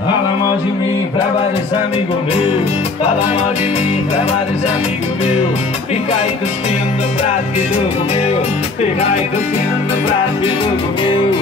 mal de mim pra vários amigos meus Fala mal de mim pra vários amigos meus Fica aí cuspindo no prato que tu comeu Fica aí cuspindo no prato que tu comeu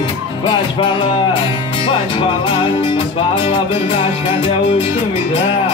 Pode falar, pode falar Mas fala a verdade, cadê o que tu me dá?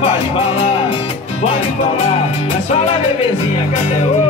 Pode falar, pode falar Mas fala bebezinha, cadê hoje?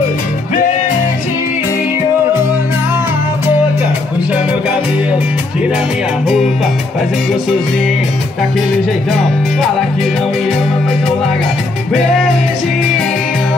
Meu cabelo, tira minha roupa Faz um gostosinho, daquele jeitão. Fala que não me ama, mas não larga Beijinho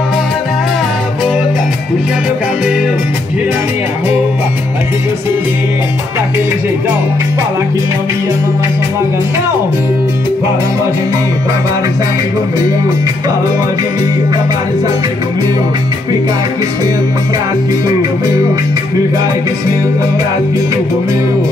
na boca Puxa meu cabelo, tira minha roupa Faz um gostosinho, daquele jeitão. Fala que não me ama, mas não larga não! Fala mal de mim pra vários amigos meus. Fala mal de mim pra vários amigos meus. Fica aí cuspindo no prato que tu comeu Fica cuspindo no prato que tu comeu.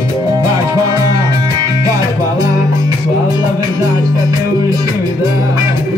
Pode falar, pode falar Fala a verdade que até hoje tu me dá.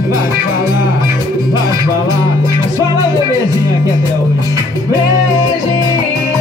Pode falar, pode falar Mas fala bebezinha que até hoje. Beijinho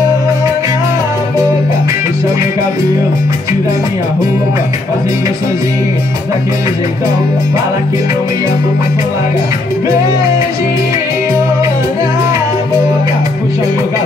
na boca Puxa meu cabelo, tira minha roupa. Fazem gostosinho, daquele jeitão. Fala que não me ama, mas não larga Beijinho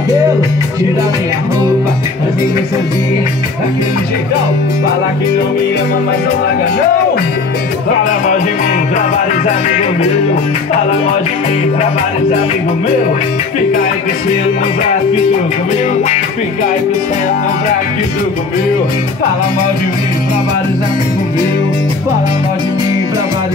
cabelo, tira minha roupa Fazem gostosinho, daquele jeitão. Fala que não me ama, mas não larga não. Fala mal de mim pra vários amigos meus. Fala mal de mim pra vários amigos meus. Fica aí crescendo no braço que tu comeu Fica aí crescendo no braço que tu comeu Fala mal de mim pra vários amigos meus. Fala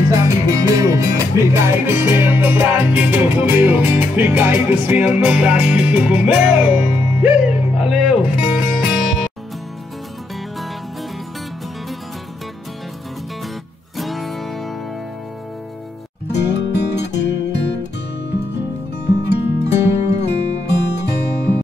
pra vários amigos meus Fica aí crescendo no braço que tu comeu Fica aí crescendo no braço que tu comeu Valeu!